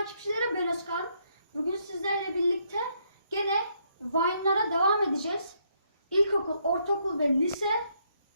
takipçileri ben Özkan. Bugün sizlerle birlikte gene Vine'lara devam edeceğiz. İlkokul, ortaokul ve lise.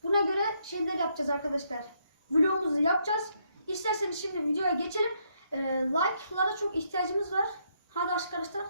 Buna göre şeyler yapacağız arkadaşlar. Vlogumuzu yapacağız. İsterseniz şimdi videoya geçelim. Ee, like'lara çok ihtiyacımız var. Hadi arkadaşlar.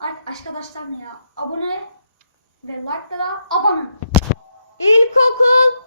Arkadaşlar ne ya? Abone ve like'lara abone. İlkokul.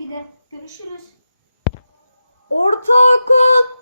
Güle görüşürüz. Ortaokul.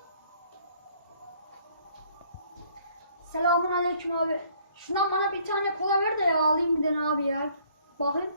Selamun aleyküm abi. Şundan bana bir tane kola ver de ya alayım bir tane abi ya. Bakayım.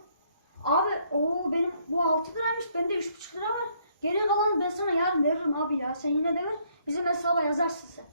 Abi o benim bu 6 liraymış bende 3,5 lira var. Geri kalanı ben sana yarın veririm abi ya. Sen yine de ver. Bizim hesaba yazarsın sen.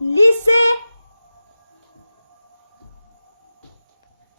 Lise.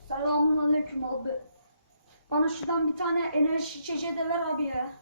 Selamun aleyküm abi. Bana şuradan bir tane enerji içeceği de ver abi ya.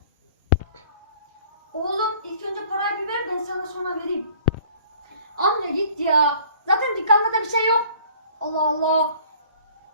Oğlum ilk önce parayı bir ver ben sana sonra vereyim. Amca git ya. Zaten dükkanda da bir şey yok. Allah Allah.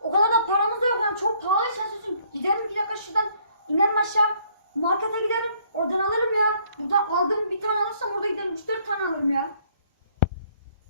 O kadar da paramız da yok lan. Çok pahalı sensin. Giderim bir dakika şuradan. İnerim aşağı. Markete giderim. Oradan alırım ya. Burada aldığım bir tane alırsam orada giderim. 3-4 tane alırım ya.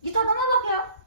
Git adama bak ya.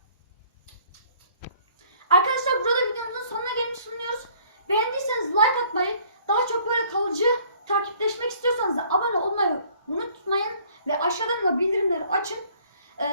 Arkadaşlar burada videomuzun sonuna gelmiş bulunuyoruz. Beğendiyseniz like atmayı, daha çok böyle kalıcı takipleşmek istiyorsanız da abone olmayı unutmayın. Ve aşağıdan da bildirimleri açın. Ee,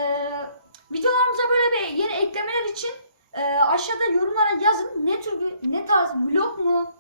videolarımıza böyle bir yeni eklemeler için e, aşağıda yorumlara yazın. Ne tür bir, ne tarz vlog mu?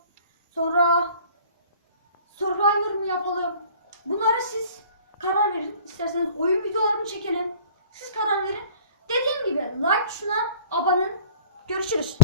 Sonra Survivor mu yapalım? Bunları siz karar verin. İsterseniz oyun videolarını çekelim. Siz karar verin. Dediğim gibi like şuna abone. Görüşürüz.